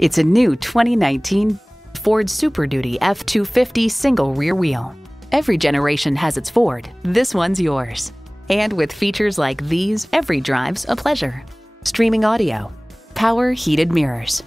It's a new 2019 Ford Super Duty F250 single rear wheel. Every generation has its Ford. This one's yours. And with features like these, every drive's a pleasure. Streaming audio, power heated mirrors,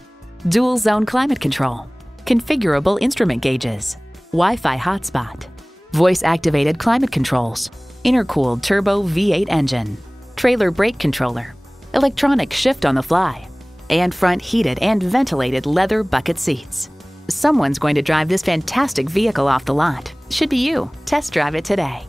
dual zone climate control, configurable instrument gauges, Wi Fi hotspot, voice activated climate controls, intercooled turbo V8 engine, trailer brake controller, electronic shift on the fly, and front heated and ventilated leather bucket seats. Someone's going to drive this fantastic vehicle off the lot. Should be you. Test drive it today.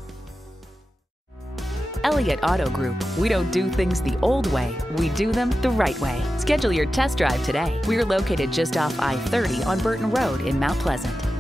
Elliott Auto Group. We don't do things the old way, we do them the right way. Schedule your test drive today. We're located just off I 30 on Burton Road in Mount Pleasant.